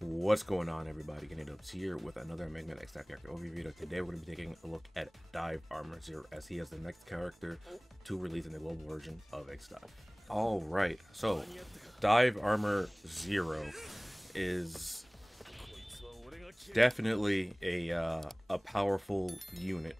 What's going on everybody, Dubs here with another Mega Man X character overview video. Today we're going to be taking a look at Dive Armor Zero as he is the next character to release in the global version of X Dive. Alright, so Dive Armor Zero is definitely a, uh, a powerful unit.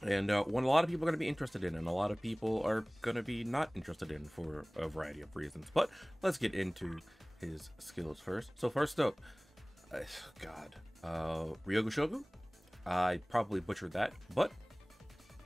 And uh, one a lot of people are going to be interested in, and a lot of people are going to be not interested in for a variety of reasons. But let's get into his skills first. So first up, uh, God, uh, Ryoga Shogu. I probably butchered that, but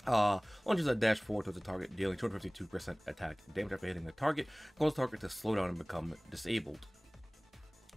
uh, launches a dash forward towards the target, dealing 252% attack damage after hitting the target. Causes the target to slow down and become disabled.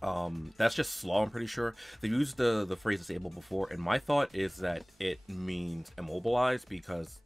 Um, that's just slow, I'm pretty sure. They've used the, the phrase disabled before, and my thought is that it means immobilized because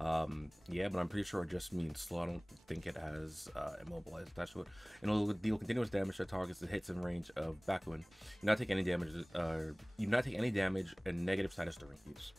um, yeah, but I'm pretty sure it just means slow. I don't think it has uh, immobilized attached to it. And it'll deal continuous damage to targets that hits in range of Bakuen. You not take any damage. Uh, you not take any damage and negative status during use.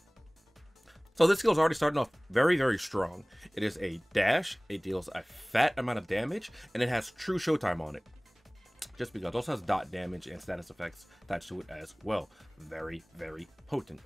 So this skill is already starting off very, very strong. It is a dash. It deals a fat amount of damage, and it has true showtime on it. Just because it also has dot damage and status effects attached to it as well. Very, very potent.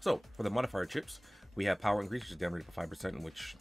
So for the modifier chips, we have power increase, which is damage by 5%, which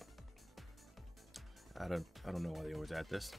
I don't I don't know why they always add this.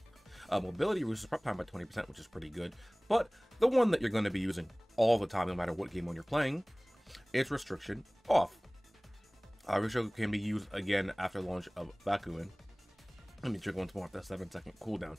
Uh, mobility reduces prep time by 20%, which is pretty good. But the one that you're going to be using all the time, no matter what game mode you're playing, is restriction off. Uh, restriction can be used again after launch of Bakuen. Let me trigger once more after that 7 second cooldown.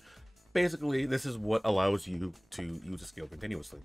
Basically, this is what allows you to use a skill continuously.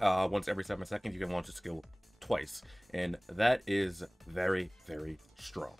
Uh, once every 7 seconds, you can launch a skill twice, and that is very, very strong.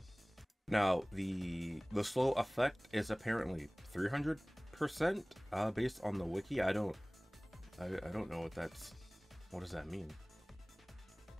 Now, the the slow effect is apparently 300% uh, based on the wiki. I don't, I, I don't know what that's, what does that mean?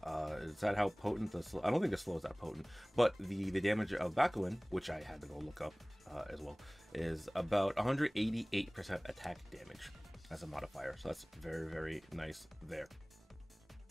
Uh, is that how potent the slow? I don't think the slow is that potent, but the the damage of Bakuen, which I had to go look up uh, as well, is about 188% attack damage as a modifier. So that's very very nice there.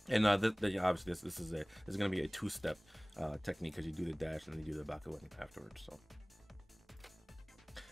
And uh, obviously this this is a this is gonna be a two-step uh, technique because you do the dash and then you do the Bakuen afterwards. So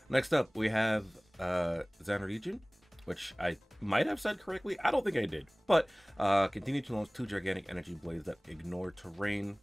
next up we have uh, Region, which I might have said correctly. I don't think I did, but uh, continue to launch two gigantic energy blades that ignore terrain.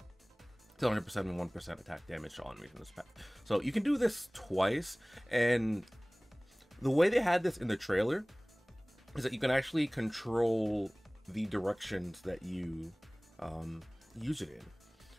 100% and 1% attack damage to enemies in this path. So you can do this twice, and the way they had this in the trailer is that you can actually control the directions that you um, use it in.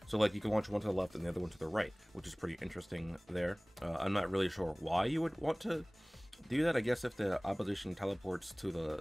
So like you can launch one to the left and the other one to the right, which is pretty interesting there. Uh, I'm not really sure why you would want to do that. I guess if the opposition teleports to the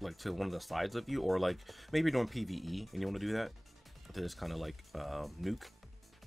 like to one of the sides of you, or like maybe doing PVE and you want to do that to just kind of like uh, nuke,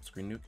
screen nuke.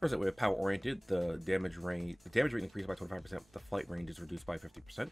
First, we have power oriented. The damage range, the damage rate increased by 25%. The flight range is reduced by 50%.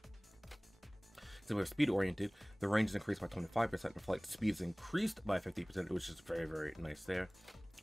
Have speed oriented, the range is increased by 25%, and flight speed is increased by 50%, which is very, very nice there.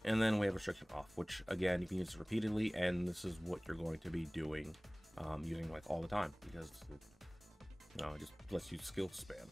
And then we have restriction off, which again, you can use repeatedly, and this is what you're going to be doing, um, using like all the time, because you know, it just lets you skill spam.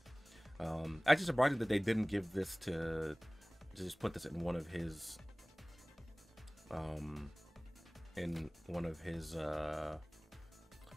Um, actually surprising that they didn't give this to, to just put this in one of his, um, in one of his, uh,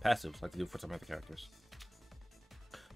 passives, like they do for some other characters.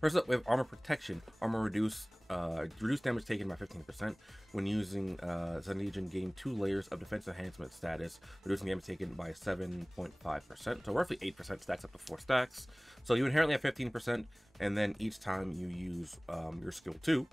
First up, we have armor protection. Armor reduce uh, reduce damage taken by 15% when using uh, Zenlegion gain two layers of defense enhancement status, reducing damage taken by 7.5%. So roughly 8% stacks up to 4 stacks. So you inherently have 15%, and then each time you use um, your skill 2,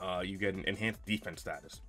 uh, you get an enhanced defense status,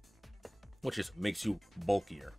which just makes you bulkier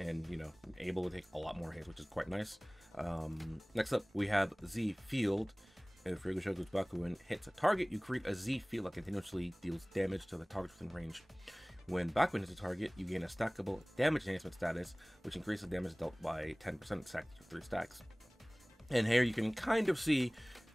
and, you know, able to take a lot more hits, which is quite nice. Um, next up, we have Z Field. If Ryoga Shogu's Bakuen hits a target, you create a Z field that continuously deals damage to the target within range. When Bakuen hits a target, you gain a stackable damage enhancement status, which increases damage dealt by 10% stacked to 3 stacks. And here you can kind of see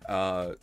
uh,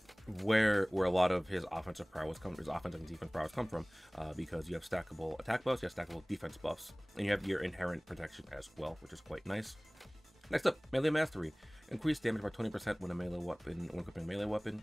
where where a lot of his offensive prowess comes, his offensive and defense prowess come from, uh, because you have stackable attack buffs, you have stackable defense buffs, and you have your inherent protection as well, which is quite nice. Next up, melee mastery. Increase damage by 20% when a melee weapon, when equipping a melee weapon.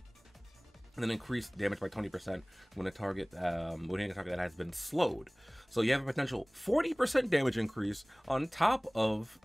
And then increase damage by 20% when a target, um, when hitting a target that has been slowed. So you have a potential 40% damage increase on top of,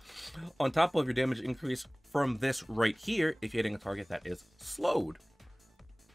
on top of your damage increase from this right here if you're hitting a target that is slowed.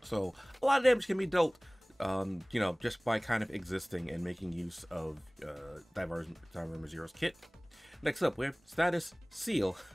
So a lot of damage can be dealt, um, you know, just by kind of existing and making use of uh, Dive Armor Zero's kit. Next up, we have Status Seal.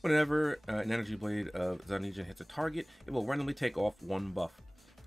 Whenever uh, an energy blade of Xianyjin hits a target, it will randomly take off one buff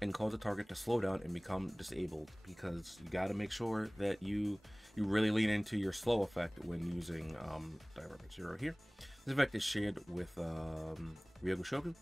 and cause the target to slow down and become disabled because you got to make sure that you you really lean into your slow effect when using um, Dive Armor Zero here. This effect is shared with um, Ryokushoku.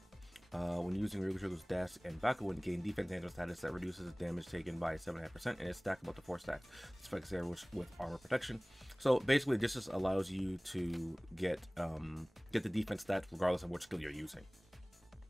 Uh, when using Ryokushoku's Dash and Bakuen, gain defense angel status that reduces the damage taken by 7.5% and is stackable to 4 stacks. This there with, with armor protection. So basically, this just allows you to get um, get the defense stats regardless of which skill you're using.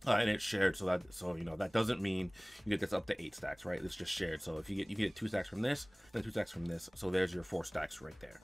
Uh, and it's shared, so that so you know that doesn't mean you get this up to eight stacks, right? It's just shared. So if you get you get two stacks from this, then two stacks from this. So there's your four stacks right there.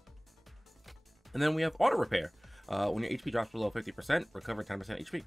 And then we have auto repair. Uh, when your HP drops below 50%, recover 10% HP.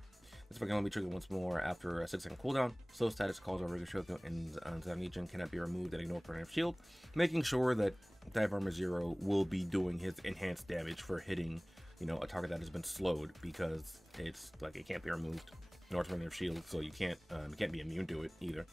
This can only be triggered once more after a 6 second cooldown. Slow status calls over Ryokushoku and uh, cannot be removed and ignore permanent shield, making sure that Dive Armor Zero will be doing his enhanced damage for hitting, you know, a target that has been slowed because it's like it can't be removed nor permanent shield, so you can't um, can't be immune to it either.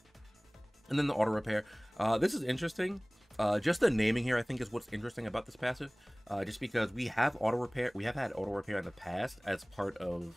And then the auto repair. Uh, this is interesting. Uh, just the naming here, I think, is what's interesting about this passive. Uh, just because we have auto repair, we have had auto repair in the past as part of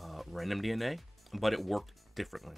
uh, random DNA, but it worked differently.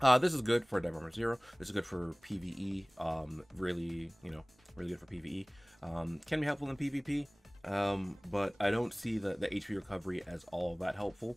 Uh, this is good for Dive Zero. This is good for PVE. Um, really, you know, really good for PVE. Um, can be helpful in PvP, um, but I don't see the, the HP recovery as all that helpful.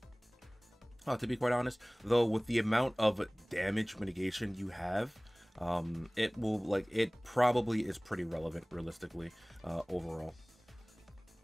Uh, to be quite honest, though, with the amount of damage mitigation you have, um, it will like it probably is pretty relevant realistically uh, overall.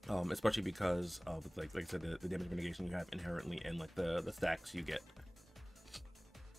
Um, especially because of like like I said, the, the damage mitigation you have inherently in like the the stacks you get.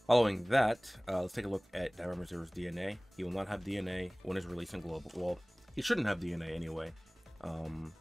Following that, uh, let's take a look at Diver Zero's DNA. He will not have DNA when he's releasing global. Well, he shouldn't have DNA anyway, because um,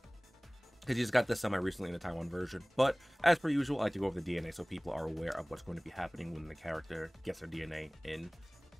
he's got this semi recently in the Taiwan version. But as per usual, I like to go over the DNA so people are aware of what's going to be happening when the character gets their DNA in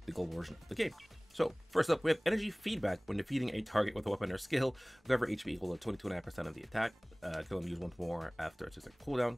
the global version of the game. So, first up, we have energy feedback. When defeating a target with a weapon or skill, whoever HP equal to 22.5% of the attack, uh, kill them use once more after it's just a cooldown.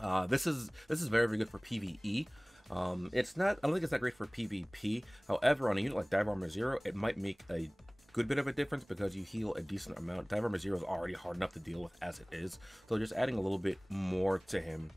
Uh, this is this is very, very good for PvE. Um, it's not, I don't think it's that great for PvP. However, on a unit like Dive Armor Zero, it might make a good bit of a difference because you heal a decent amount. Dive Armor Zero is already hard enough to deal with as it is. So just adding a little bit more to him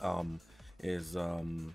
um, is um,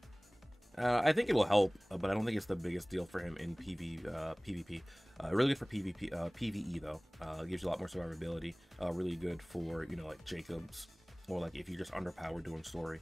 uh, I think it will help, uh, but I don't think it's the biggest deal for him in PV, uh, PvP. Uh, really good for PvP, uh, PvE though. Uh, gives you a lot more survivability. really good for you know like Jakobs, or like if you're just underpowered doing story.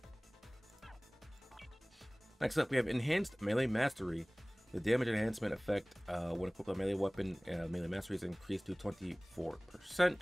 Next up, we have Enhanced Melee Mastery. The damage enhancement effect when equipped with a melee weapon, melee mastery is increased to 24%,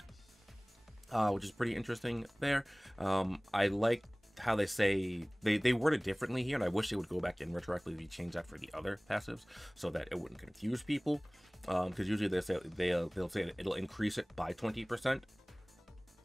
which is pretty interesting there. Um, I like how they say they they word it differently here, and I wish they would go back and retroactively change that for the other passives so that it wouldn't confuse people. Because um, usually they say they'll they'll say it'll increase it by 20%,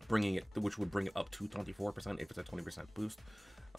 bringing it which would bring it up to 24% if it's a 20% boost.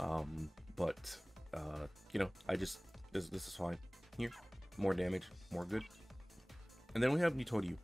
Um, but uh, you know, I just this this is fine here. More damage, more good. And then we have Nitoryu.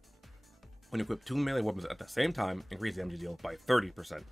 When you equip two melee weapons at the same time, increase damage deal by 30%.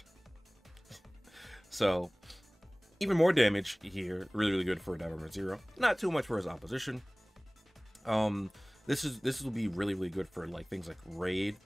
So, even more damage here. Really, really good for a Dive Zero. Not too much for his opposition. Um, this is this will be really, really good for like things like raid.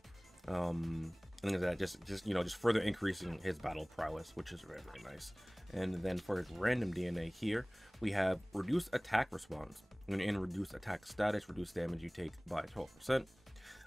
Um, and things like that. Just, just you know, just further increasing his battle prowess, which is very, very nice. And then for his random DNA here, we have reduced attack response. When in reduced attack status, reduce damage you take by 12%.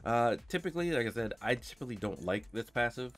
Uh, typically, like I said, I typically don't like this passive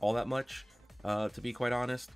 all that much, uh, to be quite honest.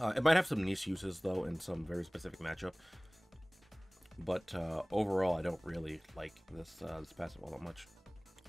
Uh, it might have some niche uses though in some very specific matchup. But uh, overall, I don't really like this uh, this passive all that much.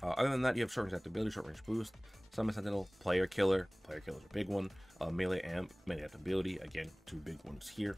Uh, other than that, you have short range adaptability, short range boost, summon sentinel, player killer. Player killer is a big one. Uh, melee amp, melee adaptability. Again, two big ones here,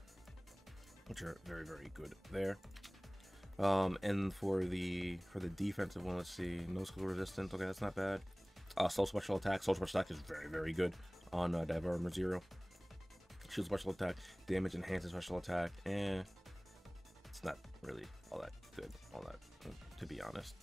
which are very very good there. Um, and for the for the defensive one, let's see, no skill resistance. Okay, that's not bad. Uh, soul special attack. Soul special attack is very very good on uh, Dive Armor Zero shield special attack, damage enhances special attack, and it's not really all that good, all that, to be honest.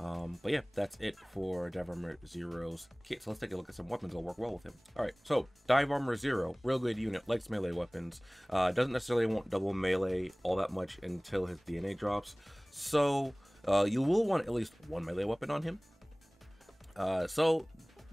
Um, but yeah, that's it for Dive Armor Zero's kit. So let's take a look at some weapons that'll work well with him. All right, so Dive Armor Zero, real good unit, likes melee weapons. Uh, doesn't necessarily want double melee all that much until his DNA drops. So uh, you will want at least one melee weapon on him. Uh, so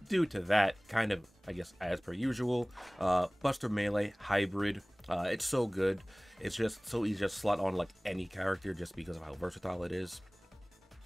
due to that, kind of, I guess, as per usual, uh, Buster Melee Hybrid, uh, it's so good. It's just so easy to slot on like any character just because of how versatile it is.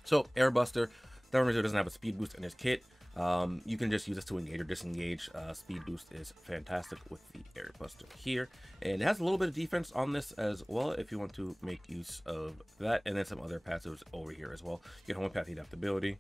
So Air Buster. Airbuster, Thermometer doesn't have a speed boost in his kit. Um, you can just use this to engage or disengage. Uh, speed boost is fantastic with the Airbuster here. And it has a little bit of defense on this as well if you want to make use of that. And then some other passives over here as well. You get homeopathy adaptability,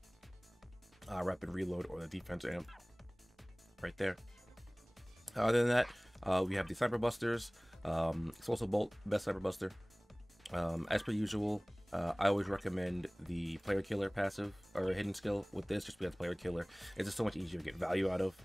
uh, rapid reload, or the defense amp right there. Other than that, uh, we have the Cyber Busters. Um, Explosive Bolt, best Cyber Buster. Um, as per usual, uh, I always recommend the player killer passive or hidden skill with this, just because player killer is just so much easier to get value out of,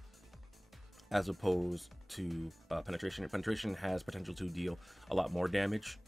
as opposed to uh, penetration. Penetration has potential to deal a lot more damage,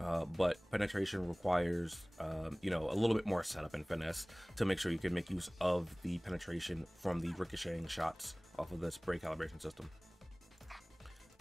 uh, but penetration requires, um, you know, a little bit more setup and finesse to make sure you can make use of the penetration from the ricocheting shots off of this spray calibration system.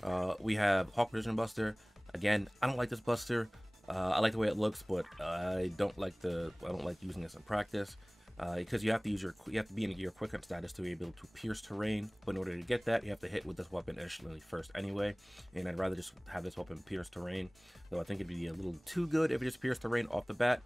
Uh, we have Hawk Precision Buster. Again, I don't like this buster. Uh, I like the way it looks, but I don't like the I don't like using this in practice uh, because you have to use your you have to be in your quick hunt status to be able to pierce terrain. But in order to get that, you have to hit with this weapon initially first anyway. And I'd rather just have this weapon pierce terrain, though I think it'd be a little too good if it just pierced terrain off the bat.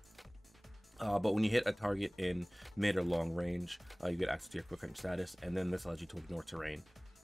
Uh, but when you hit a target in mid or long range, uh, you get access to your quick hunt status, and then this allows you to ignore terrain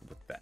with that.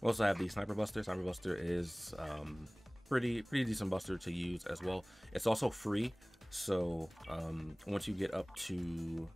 We also have the Sniper Buster. Sniper Buster is um, pretty pretty decent buster to use as well. It's also free, so um, once you get up to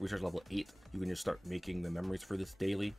research level 8, you can just start making the memories for this daily.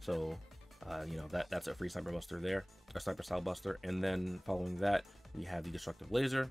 So, uh, you know, that that's a free Sniper Buster there, a Sniper Style Buster. And then following that, we have the Destructive Laser.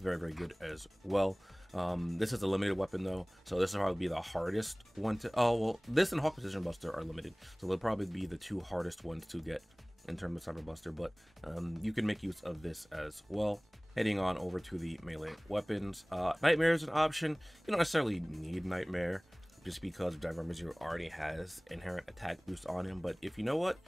Very, very good as well. Um, this is a limited weapon though, so this will probably be the hardest one to. Oh well, this and Hawk Precision Buster are limited, so they'll probably be the two hardest ones to get in terms of Sniper Buster, but um, you can make use of this as well. Heading on over to the melee weapons. Uh, Nightmare is an option. You don't necessarily need Nightmare just because Dive Armor Zero already has inherent attack boost on him, but if you know what,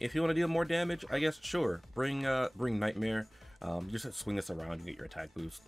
if you want to deal more damage, I guess sure, bring uh, bring Nightmare. Um, just swing this around and get your attack boost.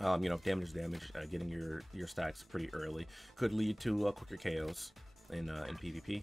Um, you know, damage is damage. Uh, getting your your stacks pretty early could lead to uh, quicker KOs in uh, in PvP.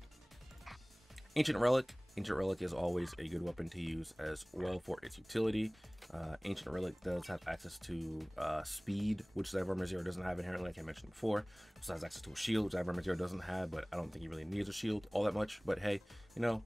Ancient Relic. Ancient Relic is always a good weapon to use as well for its utility. Uh, Ancient Relic does have access to uh, speed, which Dive Armor Zero doesn't have inherently, like I mentioned before. Also has access to a shield, which Dive Armor Zero doesn't have, but I don't think he really needs a shield all that much. But hey, you know,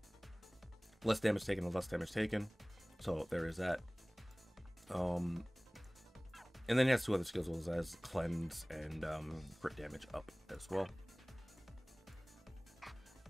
less damage taken, less damage taken. So there is that. Um, and then he has two other skills as, as cleanse and um, crit damage up as well.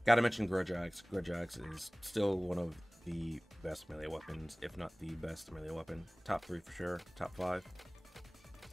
Gotta mention Grudge Axe. Grudge Axe is still one of the best melee weapons, if not the best melee weapon. Top three for sure, top five.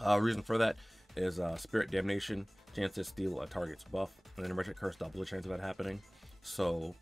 Uh, reason for that is uh, Spirit Damnation, chance to steal a target's buff, and then Enrichment Curse double the chance of that happening. So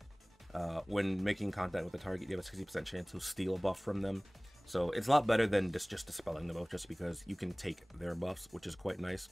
uh, when making contact with the target, you have a 60% chance to steal a buff from them. So it's a lot better than just, just dispelling them both, just because you can take their buffs, which is quite nice.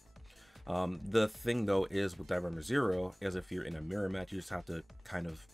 Um, the thing though is with Dive Armor Zero, is if you're in a mirror match, you just have to kind of,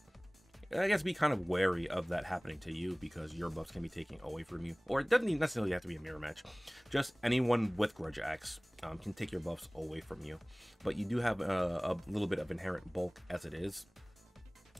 I guess, be kind of wary of that happening to you because your buffs can be taken away from you, or it doesn't necessarily have to be a mirror match. Just anyone with Grudge Axe um, can take your buffs away from you, but you do have a, a little bit of inherent bulk as it is.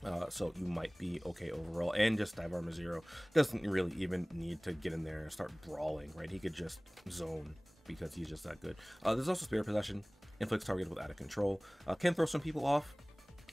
Uh, so you might be okay overall. And just Dive Armor Zero doesn't really even need to get in there and start brawling, right? He could just zone because he's just that good. Uh, there's also Spirit Possession inflicts target with out of control. Uh, can throw some people off.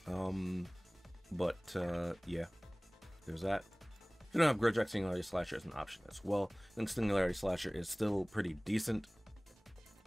Um, but uh, yeah, there's that. You don't have Grudge Singularity Slasher as an option as well. I think Singularity Slasher is still pretty decent.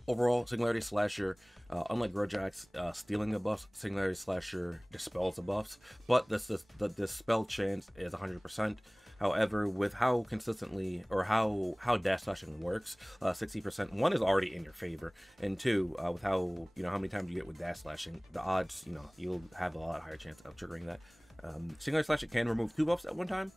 Overall, Singularity Slasher, uh, unlike Axe, uh, stealing the buffs, Singularity Slasher dispels the buffs, but this, this the dispel chance is 100%. However, with how consistently or how how dash slashing works, uh, 60% one is already in your favor, and two, uh, with how you know how many times you get with dash slashing, the odds you know you'll have a lot higher chance of triggering that. Um, singular slash it can remove two buffs at one time,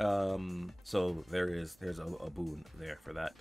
um, so there is there's a, a boon there for that.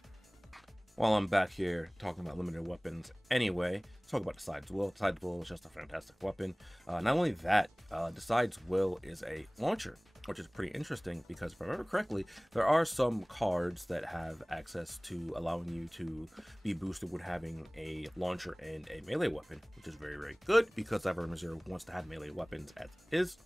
While I'm back here talking about limited weapons anyway, let's talk about Decide's Will. Decide's Will is just a fantastic weapon. Uh, not only that, uh, Decide's Will is a launcher, which is pretty interesting because if I remember correctly, there are some cards that have access to allowing you to be boosted with having a launcher and a melee weapon, which is very, very good because Dive Zero wants to have melee weapons as is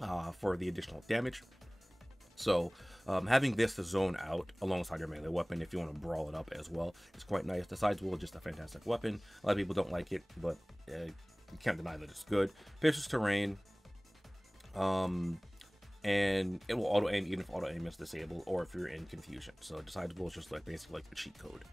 uh, for the additional damage. So um, having this to zone out alongside your melee weapon if you want to brawl it up as well is quite nice. The Decide's Will just a fantastic weapon. A lot of people don't like it, but uh, you can't deny that it's good. Pierces terrain, um, and it will auto aim even if auto aim is disabled or if you're in confusion. So Decide's Will is just like basically like a cheat code.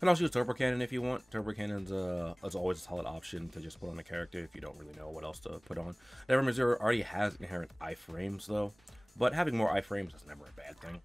You can also use Turbo Cannon if you want. Turbo Cannon's uh, is always a solid option to just put on a character if you don't really know what else to put on. Nevermind Zero already has inherent iframes though, but having more iframes is never a bad thing.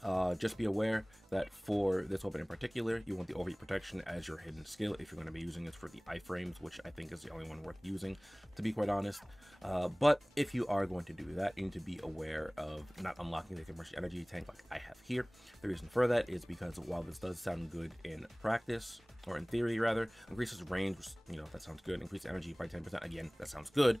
Uh, just be aware that for this weapon in particular, you want the overheat protection as your hidden skill if you're going to be using it for the iframes, which I think is the only one worth using, to be quite honest. Uh, but if you are going to do that, you need to be aware of not unlocking the commercial energy tank like I have here. The reason for that is because while this does sound good in practice, or in theory rather, increases range, you know, that sounds good. Increase energy by 10%, again, that sounds good.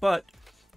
But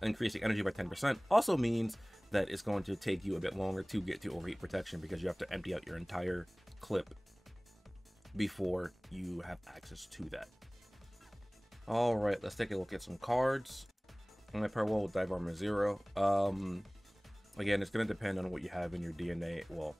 increasing energy by 10% also means that it's going to take you a bit longer to get to overheat protection because you have to empty out your entire clip before you have access to that. All right, let's take a look at some cards. Can I pair parallel with Dive Armor Zero. Um, again, it's going to depend on what you have in your DNA. Well,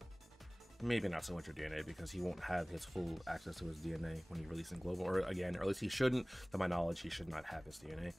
maybe not so much your DNA because he won't have his full access to his DNA when he releases in global, or again, or at least he shouldn't. To my knowledge, he should not have his DNA.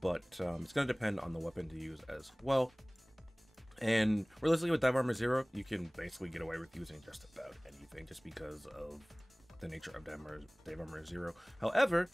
But um, it's going to depend on the weapon to use as well. And realistically, with Dive Armor Zero, you can basically get away with using just about anything just because of the nature of Dive Armor, Dive Armor Zero. However,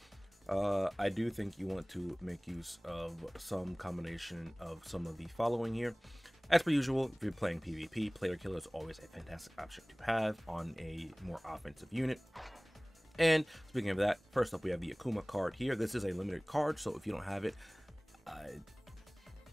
uh, I do think you want to make use of some combination of some of the following here. As per usual, if you're playing PvP, Player Killer is always a fantastic option to have on a more offensive unit. And speaking of that, first up we have the Akuma card here. This is a limited card, so if you don't have it, uh,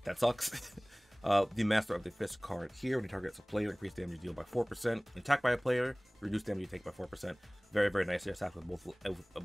that sucks. Uh, the Master of the Fist card here, when you target a player, increase damage deal by 4%. Attack by a player, reduce damage you take by 4%. Very, very nice. Attack with both, uh,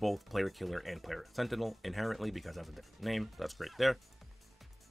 both Player Killer and Player Sentinel inherently because that's a different name. That's great there.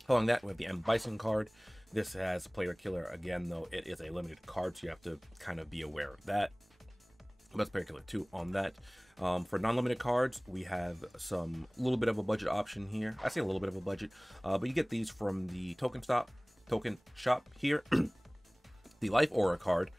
Following that, we have the M. Bison card. This has Player Killer again, though it is a limited card, so you have to kind of be aware of that. That's Player Killer 2 on that. Um, for non-limited cards, we have some little bit of a budget option here. I say a little bit of a budget, uh, but you get these from the token stop, token shop here. the Life Aura card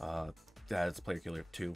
uh, has Player Killer 2,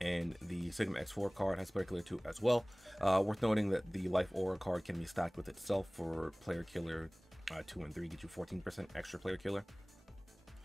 and the Sigma X4 card has Player Killer 2 as well. Uh, worth noting that the Life Aura card can be stacked with itself for Player Killer uh, 2 and 3, get you 14% extra Player Killer.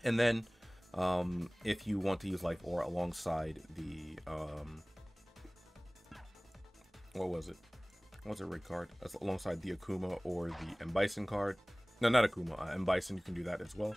And then, um, if you want to use Life Aura alongside the um, what was it? What's a red card? That's alongside the Akuma or the M Bison card. No, not Akuma. Uh, M Bison, you can do that as well.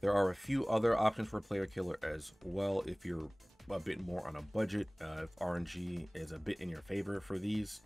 There are a few other options for player killer as well if you're a bit more on a budget. Uh, if RNG is a bit in your favor for these.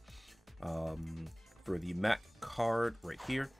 Um, for the Mac card right here,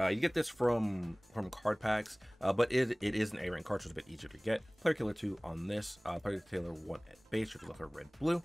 uh, you get this from from card packs, uh, but it, it is an A rank card, so it's a bit easier to get. Player Killer 2 on this, uh, Player Killer 1 at base, can look at red blue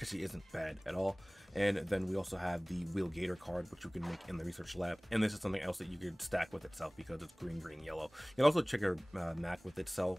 actually isn't bad at all. And then we also have the Wheel Gator card, which you can make in the research lab. And this is something else that you could stack with itself because it's green, green, yellow. You can also trigger uh, Mac with itself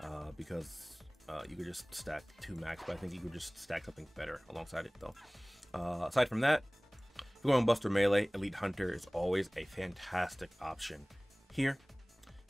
uh, because uh, you could just stack two Macs, but I think you could just stack something better alongside it though. Aside from that, going Buster Melee, Elite Hunter is always a fantastic option here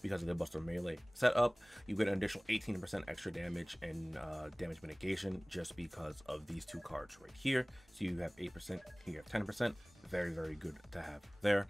because of the Buster Melee setup. You get an additional 18% extra damage and uh, damage mitigation just because of these two cards right here. So you have 8%, you have 10%. Very, very good to have there.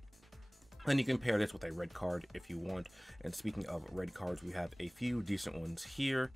Then you can pair this with a red card if you want. And speaking of red cards, we have a few decent ones here.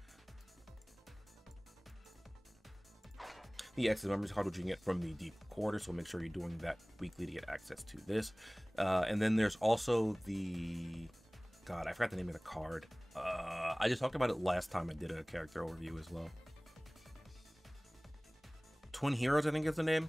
The Access Members card, which you can get from the Deep Quarter, so make sure you're doing that weekly to get access to this. Uh, and then there's also the God, I forgot the name of the card. Uh, I just talked about it last time I did a character overview as well. Twin Heroes, I think is the name.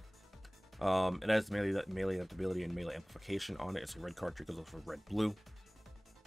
Um, it has melee, melee adaptability and melee amplification on it. It's a red card triggers for red blue,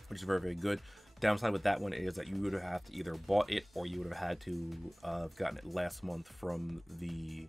which is very, very good. Downside with that one is that you would have to either bought it or you would have had to uh, have gotten it last month from the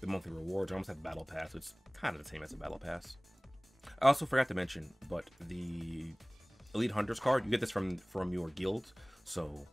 the monthly rewards. I almost have battle pass. It's kind of the same as a battle pass. I also forgot to mention, but the elite hunters card you get this from from your guild. So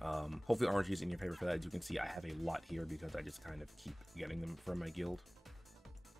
um, hopefully RNG is in your favor for that. As you can see, I have a lot here because I just kind of keep getting them from my guild.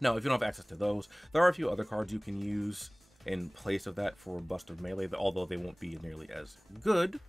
Now, if you don't have access to those, there are a few other cards you can use in place of that for Buster Melee, although they won't be nearly as good.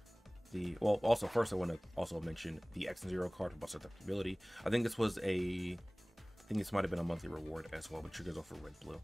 The Well, also, first I want to also mention the X and Zero card for Buster Adaptability. I think this was a... I think this might have been a monthly reward as well, which triggers off for Red Blue.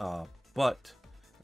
Uh, but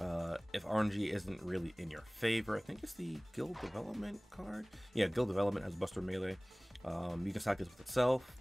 uh, if RNG isn't really in your favor, I think it's the Guild Development card. Yeah, Guild Development has Buster Melee. Um, you can stack this with itself.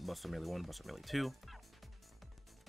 Buster Melee 1, Buster Melee 2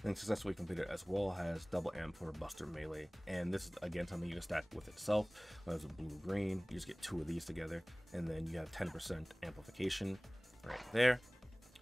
and successfully completed as well has double amp for Buster Melee. And this is again something you can stack with itself. As a blue green, you just get two of these together, and then you have 10% amplification right there.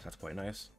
That's quite nice.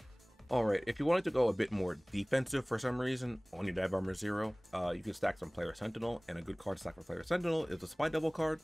Alright, if you wanted to go a bit more defensive for some reason on your Dive Armor Zero, uh, you can stack some Player Sentinel, and a good card to stack for Player Sentinel is the Spy Devil card.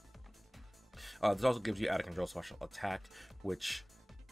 Uh, this also gives you out of control special attack, which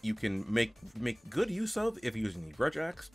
you can make make good use of if you're using the Grudge Axe,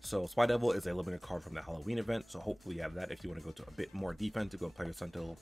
so Spy Devil is a limited card from the Halloween event, so hopefully you have that if you want to go to a bit more defense, to go and play Sentinel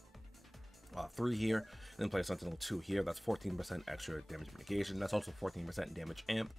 uh, 3 here, and then play Sentinel 2 here. That's 14% extra damage mitigation. That's also 14% damage amp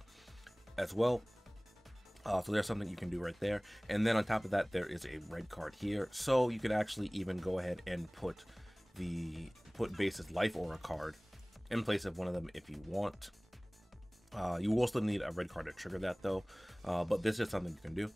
as well. Uh, so there's something you can do right there. And then on top of that, there is a red card here. So you can actually even go ahead and put the put base's life aura card in place of one of them if you want. Uh, you will still need a red card to trigger that though, uh, but this is something you can do.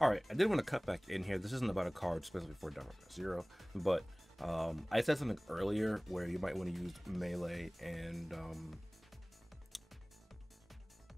Alright, I did want to cut back in here. This isn't about a card specifically for Dark Zero, but um, I said something earlier where you might want to use Melee and um,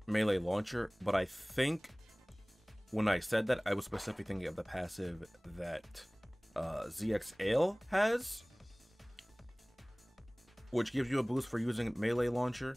Melee Launcher, but I think when I said that, I was specifically thinking of the passive that uh, ZX Ale has, which gives you a boost for using Melee Launcher.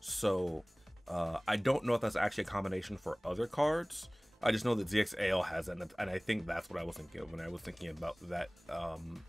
So uh, I don't know if that's actually a combination for other cards. I just know that ZXAL has it, and I think that's what I was thinking of when I was thinking about that um,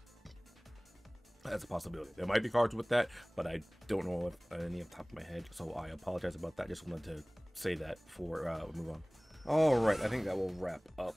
as a possibility. There might be cards with that, but I don't know any off the top of my head, so I apologize about that. Just wanted to say that before uh, we move on. All right, I think that will wrap up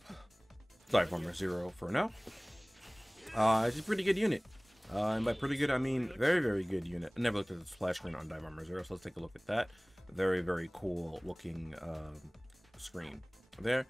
Dive Armor Zero for now. Uh, it's a pretty good unit. Uh, and by pretty good, I mean very, very good unit. I never looked at the splash screen on Dive Armor Zero, so let's take a look at that very, very cool looking um, screen there.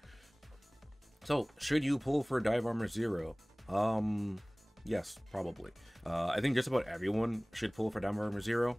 So, should you pull for Dive Armor Zero? Um, yes, probably. Uh, I think just about everyone should pull for Dive Armor Zero,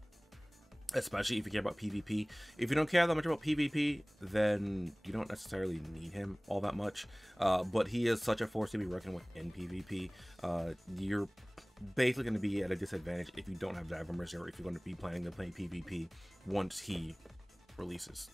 especially if you care about PvP. If you don't care that much about PvP, then you don't necessarily need him all that much. Uh, but he is such a force to be reckoned with in PvP. Uh, you're basically going to be at a disadvantage if you don't have Dive Armor Zero, if you're going to be planning to play PvP once he releases.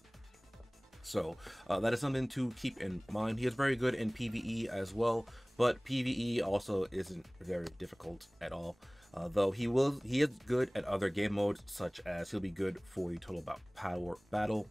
So uh, that is something to keep in mind. He is very good in PvE as well, but PvE also isn't very difficult at all. Uh, though he will, he is good at other game modes, such as he'll be good for the total about power battle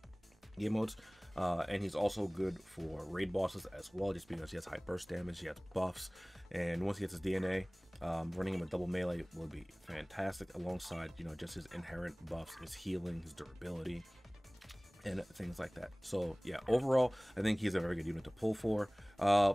game modes, uh, and he's also good for raid bosses as well, just because he has high burst damage, he has buffs, and once he gets his DNA, um, running him a double melee will be fantastic, alongside you know just his inherent buffs, his healing, his durability, and things like that. So yeah, overall, I think he's a very good unit to pull for. Uh,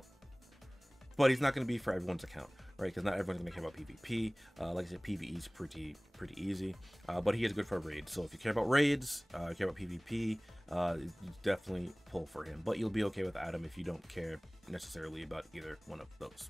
but he's not going to be for everyone's account, right? Because not everyone's going to care about PvP. Uh, like I said, PvE is pretty pretty easy, uh, but he is good for raids. So if you care about raids, uh, care about PvP, uh, definitely pull for him. But you'll be okay with Adam if you don't care necessarily about either one of those.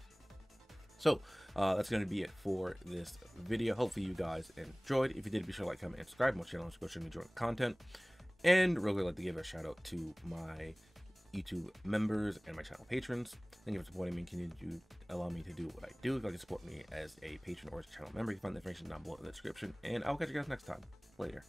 So uh, that's going to be it for this video. Hopefully you guys enjoyed. If you did, be sure to like, comment, and subscribe. More channels, go show enjoy content. And really like to give a shout out to my YouTube members and my channel patrons. Thank you for supporting me continue to allow me to do what I do. If you'd like to support me as a patron or as a channel member, you can find the information down below in the description. And I'll catch you guys next time. Later.